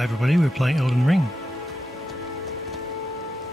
Hi everybody, we're playing Elden Ring.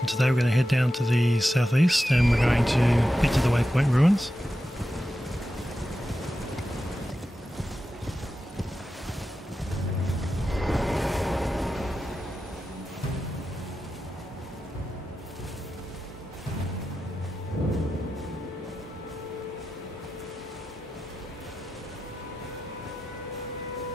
And today we're going to head down to the southeast and we're going to get to the Waypoint Ruins.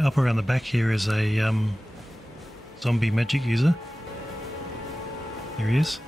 Up around the back here is a um, zombie magic user. Here he is.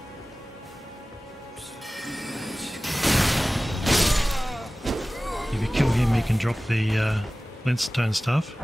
If you kill him, you can drop the uh, Glintstone staff.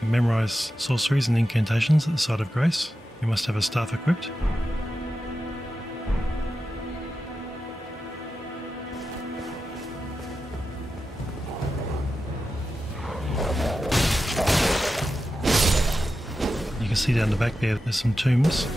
Memorize sorceries and incantations at the site of grace. You must have a staff equipped. Can see down the back there, there's some tombs.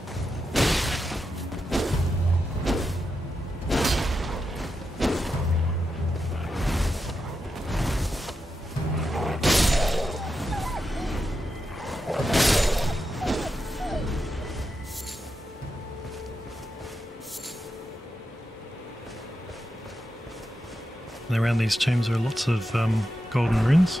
And around these tombs there are lots of um, golden runes.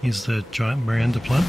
Here's the giant Miranda plant.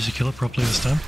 Managed to kill it properly this time.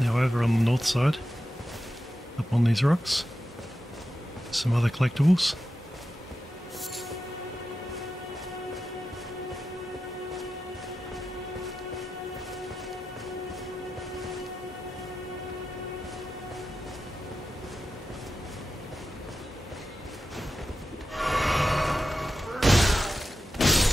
Now over on the north side, up on these rocks, some other collectibles.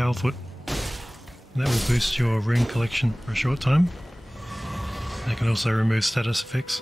Pickled fowl foot. That will boost your rune collection for a short time. They can also remove status effects.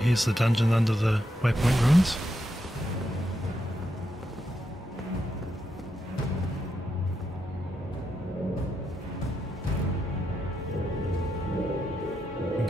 Here's the dungeon under the Waypoint Ruins.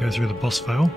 Go through the boss vale.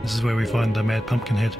This is where we find the Mad Pumpkinhead.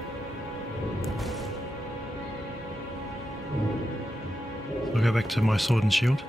I'll go back to my sword and shield.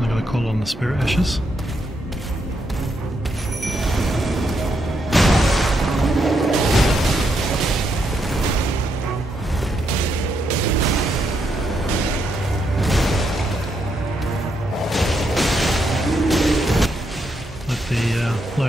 I'm going to call on the Spirit Ashes.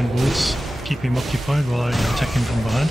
Uh, lone wolves keep him occupied while I attack him from behind.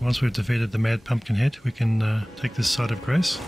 Once we've defeated the Mad Pumpkinhead, we can uh, take this site of Grace.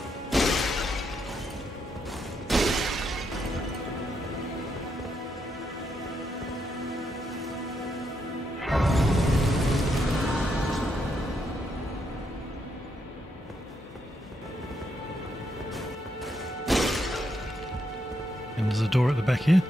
And there's a door at the back here.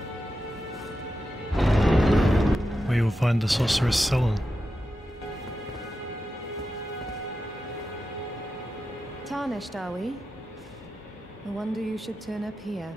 Where you'll find the Sorceress Sellen. Tarnished, are we? No wonder you should turn up here.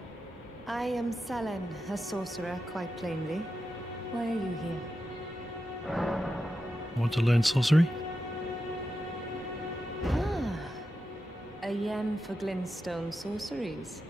I am Sellen, a sorcerer, quite plainly. Why are you here? Want to learn sorcery? Ah, a yen for glintstone sorceries.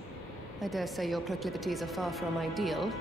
I dare say your proclivities are far from ideal.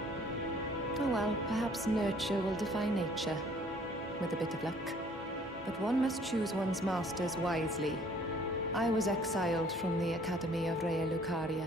Oh well, perhaps nurture will defy nature, with a bit of luck. But one must choose one's masters wisely. I was exiled from the Academy of Raya Lucaria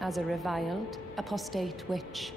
as a reviled, apostate witch.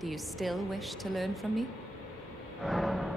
Do you still wish to learn from me?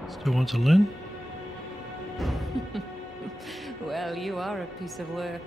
Still want to learn? Well, you are a piece of work.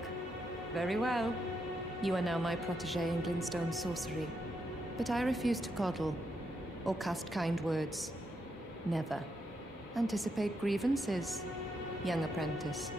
Very well. You are now my protege in Glintstone sorcery. But I refuse to coddle or cast kind words. Never. Anticipate grievances, young apprentice.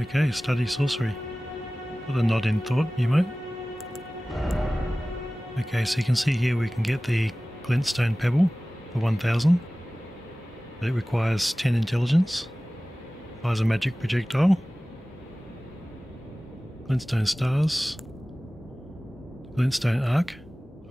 Okay, study sorcery. With a nod in thought, you might. Okay, so you can see here we can get the glintstone pebble for 1000. It requires 10 intelligence. Fires a magic projectile. Glintstone stars. Glintstone arc.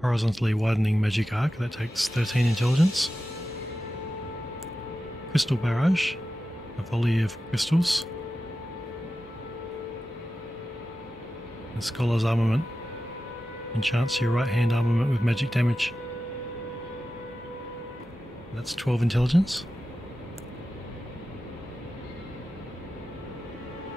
Horizontally widening magic arc, that takes 13 intelligence. Crystal barrage. A volley of crystals. And Scholar's Armament. Enchants your right hand armament with magic damage. That's 12 intelligence.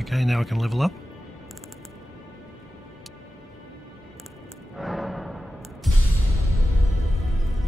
Okay, now I can level up.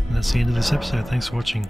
And that's the end of this episode. Thanks for watching.